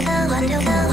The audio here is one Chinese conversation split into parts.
的，挽留的。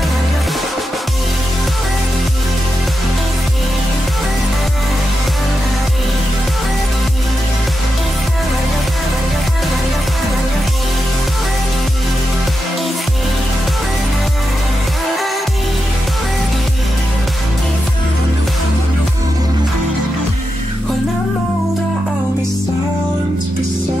So.